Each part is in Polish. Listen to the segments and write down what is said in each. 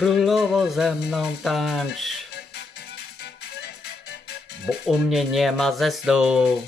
Królowo ze mną tańcz, bo u mnie nie ma zestu.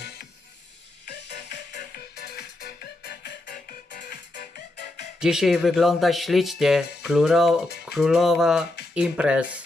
Dzisiaj wygląda ślicznie, królo, królowa imprez.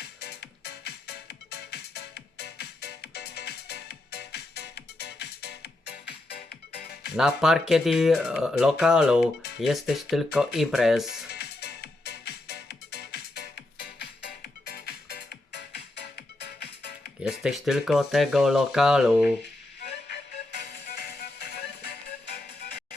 Na parkiet i e, lokalu jesteś tylko imprez. Jesteś tylko tego lokalu.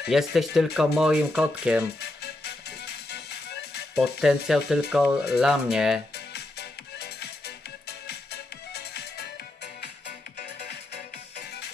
Jesteś tylko moim kotkiem. Potencjał tylko dla mnie.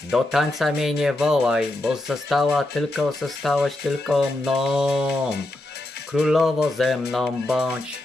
Do tańca mnie nie wołaj, bo została tylko, zostałaś tylko mną. Królowo ze mną bądź.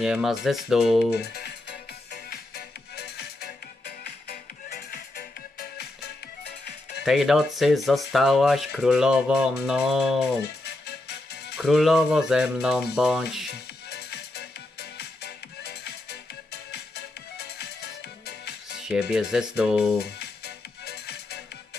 Nie ma zestu. Tej nocy zostałaś królową mną. Królowo ze mną bądź. Z siebie ze snu.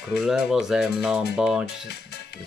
Królowo ze mną bądź.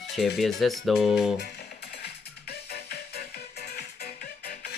Z siebie ze snu.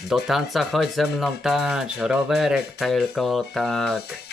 Do tańca chodź ze mną tańcz, rowerek tylko tak.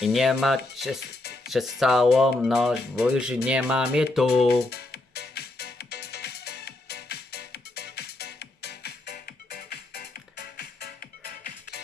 I nie ma przez, przez całą noc, bo już nie ma mnie tu.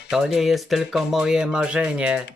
To nie jest tylko moje marzenie,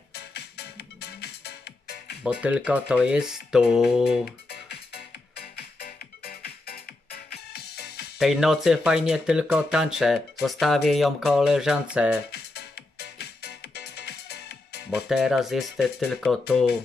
bo tylko to jest tu. Tej nocy fajnie tylko tańczę, zostawię ją koleżance. Bo teraz jestem tylko tu.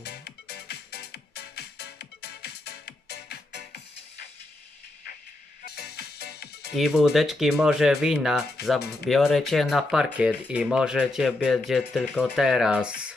I wódeczki może wina, zabiorę cię na parkiet i może cię będzie tylko teraz.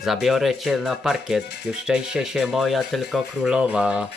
Zabiorę cię na parkiet, już szczęście się moja tylko królowa.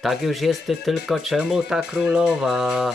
Tak już jest ty tylko czemu ta królowa?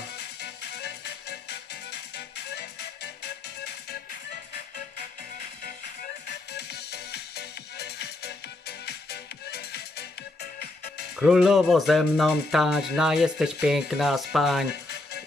Królowo ze mną tańcz, na jesteś piękna spań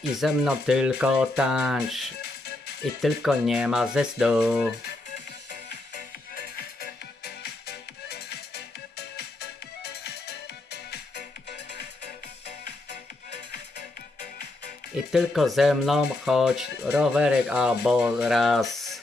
i ze mną tylko tańcz i tylko nie ma zestu. I tylko ze mną chodź, rowerek albo raz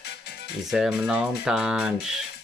i ze mną tańcz.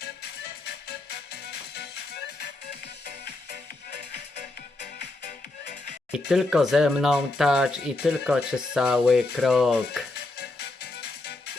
I tylko ze mną tańcz i tylko przez cały krok.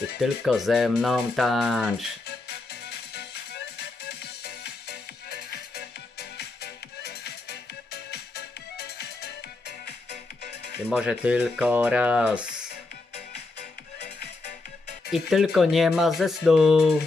I tylko ze mną tańcz. I może tylko raz. I tylko nie ma ze snu.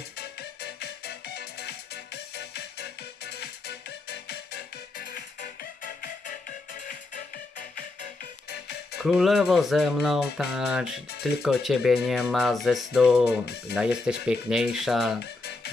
Królowo ze mną tańcz, tylko ciebie nie ma ze snu. No jesteś piękniejsza,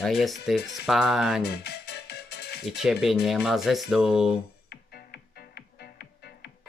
no jesteś spań. I ciebie nie ma ze snu.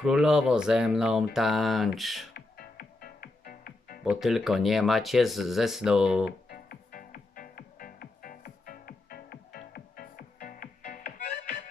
Królowo ze mną tańcz, bo tylko nie macie ze snu.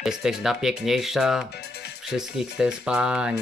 Jesteś najpiękniejsza wszystkich tych pań.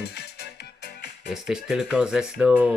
Jesteś tylko ze snu.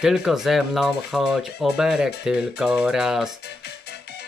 Tylko ze mną chodź, oberek tylko raz.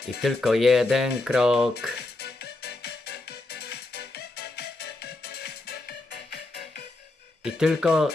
I tylko jeden krok. I tylko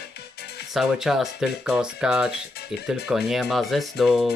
cały czas tylko skacz i tylko nie ma ze snu.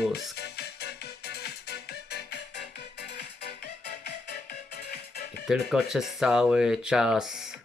I tylko przez cały czas.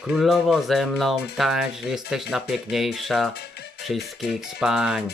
Królowo ze mną tańcz, jesteś najpiękniejsza wszystkich z pań.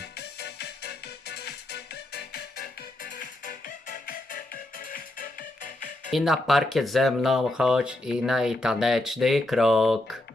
I na parkiet ze mną chodź i na jej taneczny krok.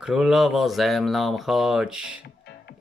Królowo ze mną chodź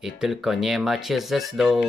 i tylko nie macie ze snu.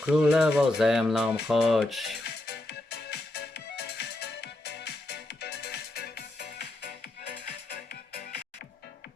Królowo ze mną chodź.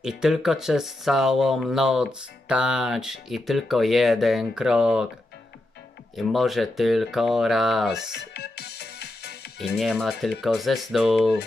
I tylko przez całą noc tańcz i tylko jeden krok. I może tylko raz. I nie ma tylko ze snu.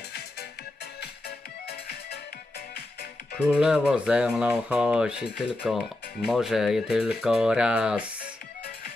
Królowo ze mną chodź i tylko, może tylko raz.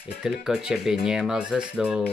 I tylko ciebie nie ma ze snu.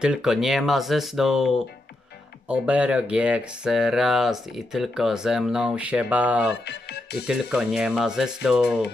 Tylko nie ma ze snu. Jak se raz i tylko ze mną się baw. I tylko nie ma ze snu.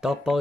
To po,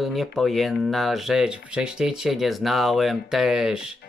rzecz, wcześniej cię nie znałem też.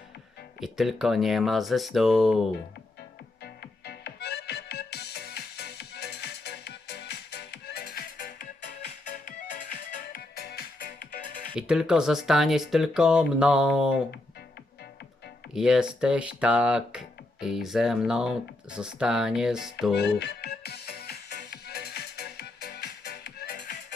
I tylko nie ma ze snu. I tylko zostaniesz tylko mną. Jesteś tak i ze mną zostaniesz tu.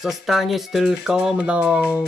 Zostaniesz tylko mną.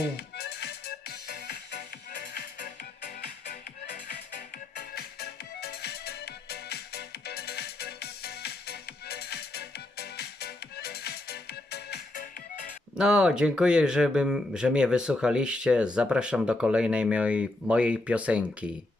No, dziękuję, żebym, że mnie wysłuchaliście. Zapraszam do kolejnej mojej, mojej piosenki.